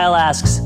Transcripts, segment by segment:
Kyle asks,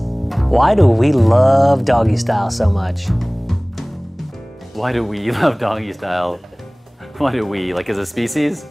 why do we love doggy style so much? Why do we love doggy style? Why do we, like as a species?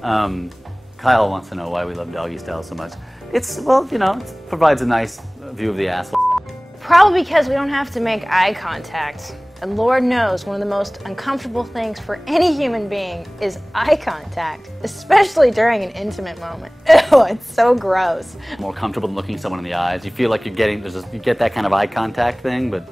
Um, Kyle wants to know why we love doggy style so much. It's, well, you know, it provides a nice view of the asshole. Probably because we don't have to make eye contact. And Lord knows one of the most uncomfortable things for any human being is eye contact, especially during an intimate moment. Ew, oh, it's so gross. More comfortable than looking someone in the eyes. You feel like you're getting, there's a, you get that kind of eye contact thing, but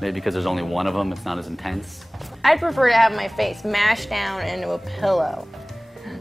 maybe because there's only one of them, it's not as intense. I'd prefer to have my face mashed down into a pillow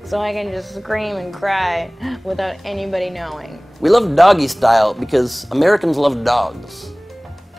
so I can just scream and cry without anybody knowing. We love doggy style because Americans love dogs.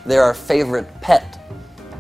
They're our favorite pet.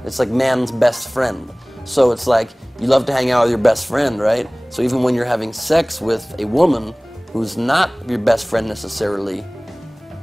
It's like man's best friend. So it's like you love to hang out with your best friend, right? So even when you're having sex with a woman who's not your best friend necessarily,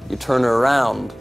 you turn her around.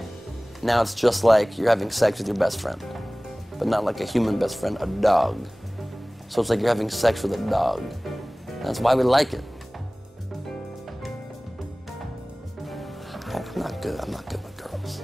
Now it's just like you're having sex with your best friend, but not like a human best friend, a dog. So it's like you're having sex with a dog. That's why we like it. I'm not good. I'm not good with girls.